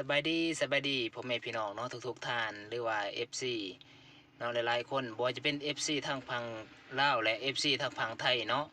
สบายดีสบายดีพ่อแม่พี่น้องเนาะทุกๆท่านหรือว่า FC เนาะหลายๆคนบ่จะเป็น FC ทางพังลาวและ FC ทางพังไทยเนาะ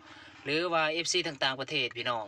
หรือว่า FC ทางต่างประเทศพี่น้อง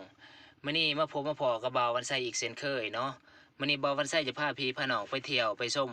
มื้อนี้มาพบมาพอกับบ่าววันไซอีกเช่นเคยเนาะมื้อนี้บ่าววันไซจะพาพี่พาน้องไปเที่ยวไปชม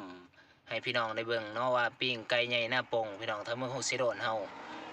ให้พี่น้องได้เบิ่งเนาะว่าปิ้งไก่ใหญ่หน้าปงพี่น้องทางเมืองโฮซิโดนเฮา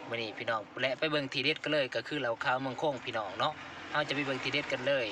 มื้อนี้พี่น้องและไปเบิ่งทีเด็ดกันเลยก็คือเหล่าขาวเมืองโค้งพี่น้องเนาะเฮาจะไปเบิ่งทีเด็ดกันเลย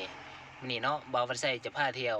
มื้อนี้เนาะบ่าววันไซจะพาเที่ยว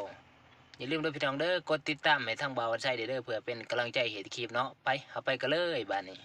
อย่าลืมด้วยพี่น้องเด้อกดติดตามให้ทางบ่าววันชัยเด้อเพื่อเป็นกำลังใจเหตุคลิปเนาะไปเอาไปกันเลยบ้านนี้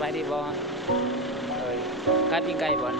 บายดีบอเอ้ยคาดปีงไก่บอล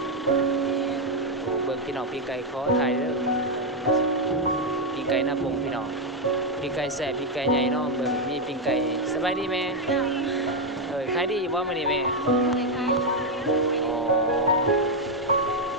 โอ้เบิ่งพี่น้องปีงไก่ขอถ่ายเด้อปีงไก่หน้าพงพี่น้องปีงไก่แซ่บปีงไก่ใหญ่เนาะเบิ่งมีปีงไก่สบายดีแม่เอ้ยขายดีบ่มื้อนี้แม่อ๋อ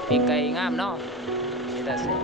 ปีงไก่งามเนาะนี่แต่แซ่บ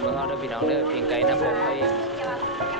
เบิ่งเอาเด้อพี่น้องเด้อปีงไก่หน้าพงเขาเอง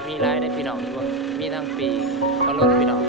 มีรายได้พี่น้องอยู่บ่มีทั้งปีกก็ลดพี่น้อง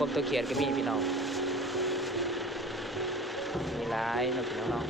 กบตัวเขียดก็มีพี่น้อง มีลายเนาะพี่น้อง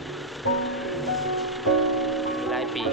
มีลายปีก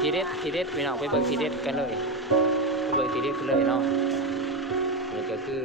ทีเด็ดทีเด็ดพี่น้องไปเบิ่งทีเด็ดกันเลยไปเบิ่งทีเด็ดกันเลยเนาะนี่ก็คือ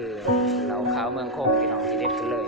เหล่าขาวเมืองคงพี่น้องทีเด็ดกันเลย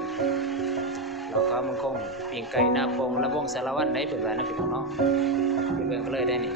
เราก็มันคงปีงไก่นาโปงและวงสารวัตรได้เปิดไว้นะพี่น้องเนาะไปเบิ่งก็เลยได้นี่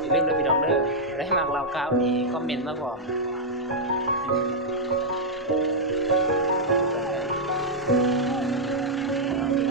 อย่าลืมเลยพี่น้องเด้อได้มากเราก้าวนี่คอมเมนต์มาบอก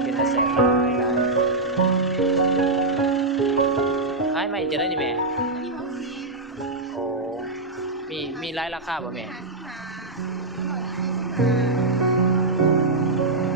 เป็นตาแสงน้อยนะขายใหม่จะได้นี่แม่ โอ้ มีมีรายราคาบ่แม่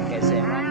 แกแสงว่า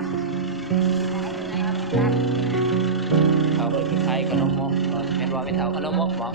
เขาเปิดขายขนมมกบ่แม่นว่าเป็นเท่าขนมมกบ่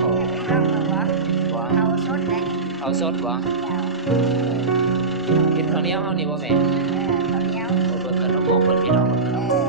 โอ้ ว่าเขาสดบ่กินข้าวเหนียวเฮานี่บ่แม่โอ้เบิ่งขนมมกเพิ่นพี่น้องเบิ่งขนมมก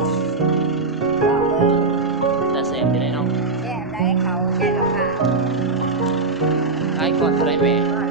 แต่แซ่บอยู่ได้เนาะขายก่อนเท่าไหร่แม่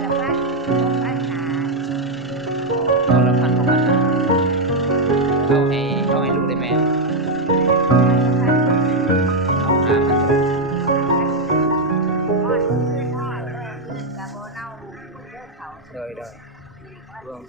เลยเลยรวม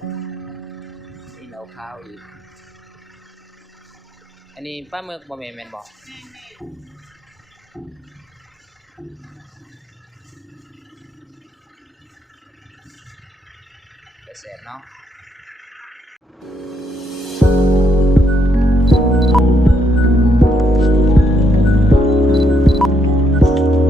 นี่เหนาข้าวอีก อันนี้ป้าเมือกบ่เมนแมนบ่แต่แซ่บเนาะ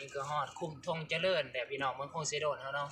นี่ก็ฮอดคุ้มทงเจริญแต่พี่น้องเมืองคงสิโดนเขาเนาะ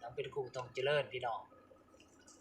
ยังเป็นคุ้มทงเจริญพี่น้อง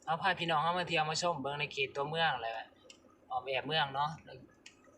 เอาพาพี่น้องเข้ามาเที่ยวมาชมเบิ่งในเขตตัวเมืองเลยออกแบบเมืองเนาะ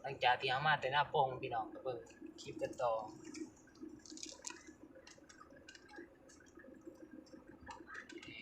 หลังจากที่เขามาแต่หน้าโป่งพี่น้องก็เบิ่งคลิปกันต่อ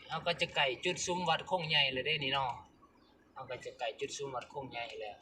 เอาก็จะไก่จุดซุ้มวัดคงใหญ่เลยได้นี่เนาะ เอาก็จะไก่จุดซุ้มวัดคงใหญ่แล้ว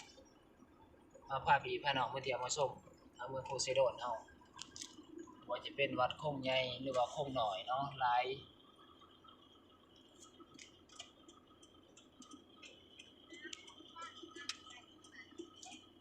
เอาพาพี่พาน้องมาเที่ยวมาชมเอาเมืองโพไซโดนเฮาว่าจะเป็นวัดคงใหญ่หรือว่าคงหน่อยเนาะหลาย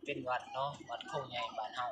เป็นวัดเนาะวัดคงใหญ่บ้านเฮา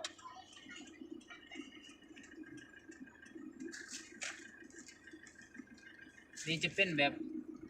นี่จะเป็นแบบ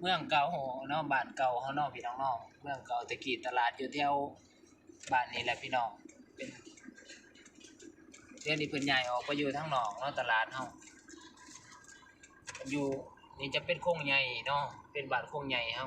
เมืองเก่าเนาะบ้านเก่าเฮาเนาะพี่น้องเนาะ มืองเก่าตะกี้ตลาดอยู่แถวบ้านนี่แหละพี่น้องเป็นเดี๋ยวนี้เพิ่นใหญ่ออกไปอยู่ทางนอกเนาะตลาดเฮาอยู่นี่จะเป็นโค้งใหญ่เนาะเป็นบาทโค้งใหญ่เฮา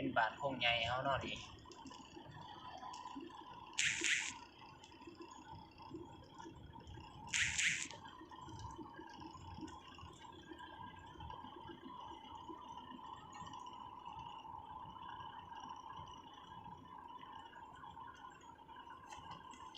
เป็นบานโค้งใหญ่เฮาเนาะนี่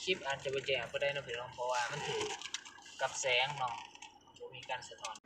คลิปอาจจะบ่แจ้งบ่ได้นะพี่น้องเพราะว่ามันถือกับแสงเนาะมีการสะท้อน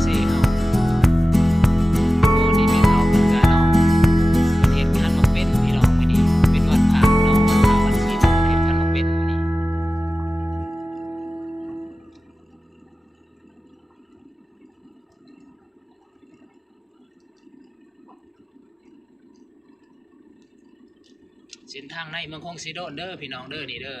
เส้นทางในเมืองคงสีโดนเด้อพี่น้องเด้อนี่เด้อ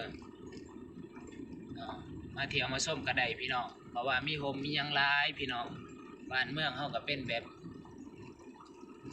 มาเที่ยวมาส้มกระไดพี่น้องเพราะว่ามีโฮมมียังลายพี่น้องบ้านเมืองเฮาก็เป็นแบบ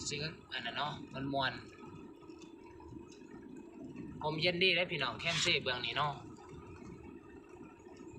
สิ่งอันนั้นเนาะมันมวนผมเย็นดีเลยพี่น้องแคมซี่เบืองนี้เนาะ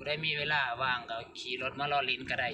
ได้มีเวลาว่างก็ขี่รถมารอลินก็ได้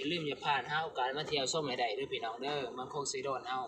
อย่าลืมอย่าพลาดเฮาโอกาสมาเที่ยวส้มให้ได้ด้อพี่น้องเด้อเมืองโคกสีโดนเฮา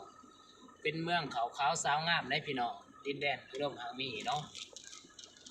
เป็นเมืองเขาขาวสาวงามได้พี่น้องดินแดนอุดมหามีเนาะ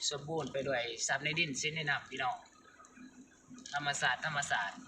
สมบูรณ์ไปด้วยทรัพย์ในดินสินในน้ำพี่น้องธรรมศาสตร์ธรรมศาสตร์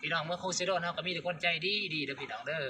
พี่น้องเมืองโคกสีโดนเฮาก็มีแต่คนใจดีดีเด้อพี่น้องเด้อ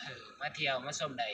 เออมาเที่ยวมาส้มได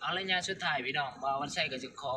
เอาระยะสุดท้ายพี่น้องว่าวันใส่ก็จะขอ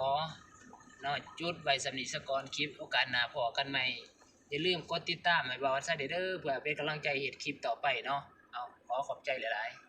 นาะจุดไว้สำนิสกรคลิปโอกาสหน้าพอกันใหม่อย่าลืมกดติดตามให้บาววันซะเด้อเพื่อเป็นกำลังใจเหตุคลิปต่อไปเนาะเอาขอขอบใจหลายๆ